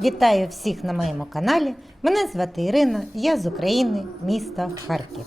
Вітаю всіх на моєму каналі. Мене звати Ірина, я з України, міста Харків.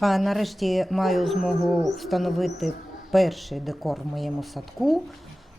А нарешті маю змогу встановити перший декор в моєму садку.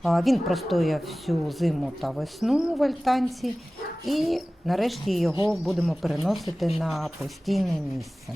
Він простояв всю зиму та весну в альтанці, і нарешті його будемо переносити на постійне місце.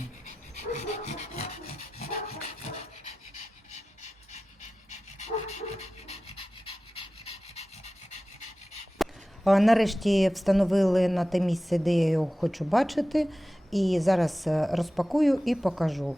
Нарешті встановили на те місце, де я його хочу бачити. І зараз е, розпакую і покажу.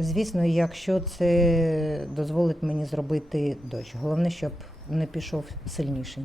Звісно, якщо це дозволить мені зробити дощ. Головне, щоб не пішов сильніший.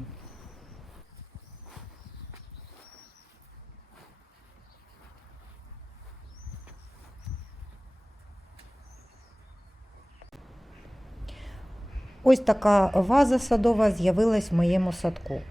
Ось така ваза садова з'явилась в моєму садку.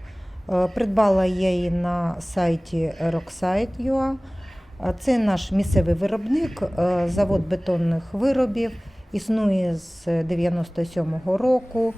Е, Придбала я її на сайті Rocksite.ua. Е, Це наш місцевий виробник, е, завод бетонних виробів. Існує з 97-го року.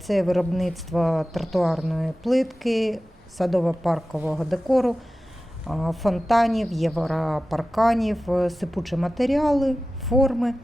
Це виробництво тротуарної плитки, садово-паркового декору, фонтанів, європарканів, сипучі матеріали, форми,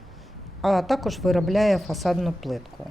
а також виробляє фасадну плитку.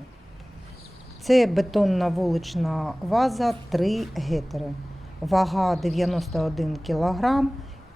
Це бетонна вулична ваза 3 гетери. Вага 91 кг,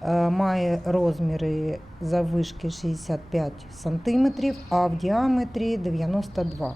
е, має розміри заввишки 65 см, а в діаметрі 92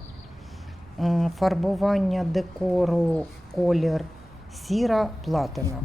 М, Фарбування декору колір сіра платина.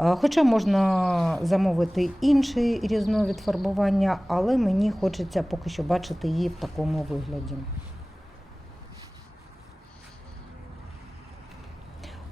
Е, Хоча можна замовити інший різновид фарбування, але мені хочеться поки що бачити її в такому вигляді.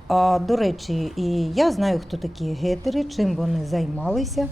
А, до речі, і я знаю, хто такі гетери, чим вони займалися.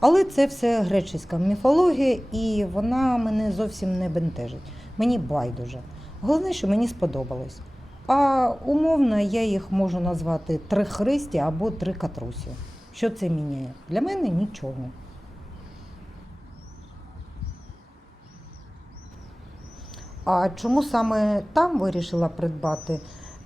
Але це все греческа міфологія, і вона мене зовсім не бентежить. Мені байдуже. Головне, що мені сподобалось. А умовно я їх можу назвати три христі або три катрусі. Що це міняє? Для мене нічого. А чому саме там вирішила придбати?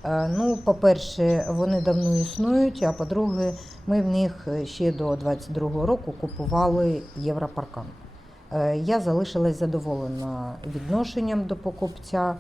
Е, Ну, по-перше, вони давно існують, а по-друге, ми в них ще до 22-го року купували Європаркан. Е, Я залишилась задоволена відношенням до покупця,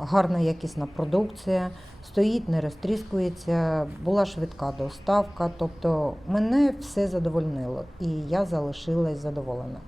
гарна якісна продукція, стоїть, не розтріскується, була швидка доставка, тобто мене все задовольнило і я залишилась задоволена.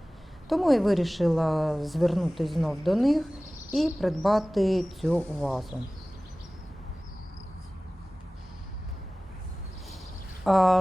Тому я вирішила звернутися знов до них і придбати цю вазу.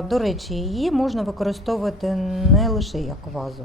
До речі, її можна використовувати не лише як вазу.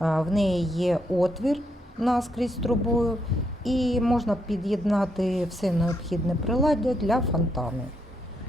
В неї є отвір наскрізь трубою, і можна під'єднати все необхідне приладдя для фонтану.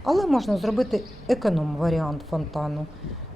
Але можна зробити економ-варіант фонтану,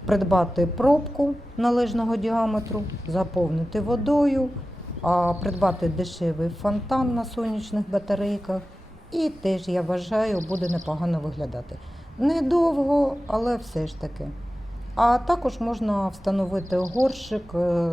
придбати пробку належного діаметру, заповнити водою, придбати дешевий фонтан на сонячних батарейках. І теж, я вважаю, буде непогано виглядати. Недовго, але все ж таки. А також можна встановити горщик е,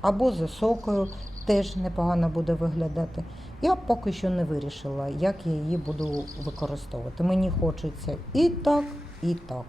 або з осокою, теж непогано буде виглядати. Я поки що не вирішила, як я її буду використовувати. Мені хочеться і так, і так.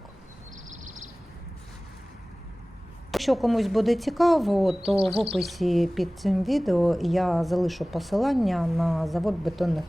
Якщо комусь буде цікаво, то в описі під цим відео я залишу посилання на завод бетонних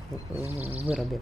виробів.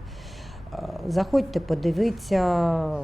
Заходьте, подивіться,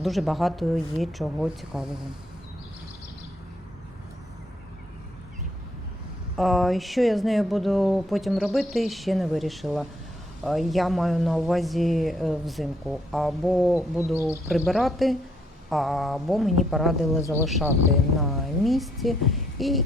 дуже багато є чого цікавого. Що я з нею буду потім робити, ще не вирішила. Я маю на увазі е, взимку. Або буду прибирати, або мені порадили залишати на місці і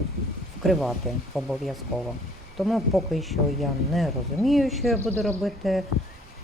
вкривати обов'язково. Тому поки що я не розумію, що я буду робити.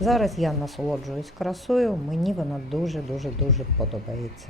Зараз я насолоджуюсь красою, мені вона дуже-дуже дуже подобається.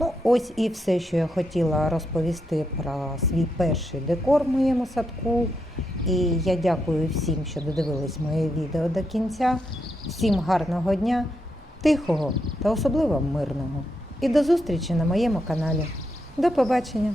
Ну, ось і все, що я хотіла розповісти про свій перший декор в моєму садку. І я дякую всім, що додивились моє відео до кінця. Всім гарного дня, тихого та особливо мирного. І до зустрічі на моєму каналі. До побачення!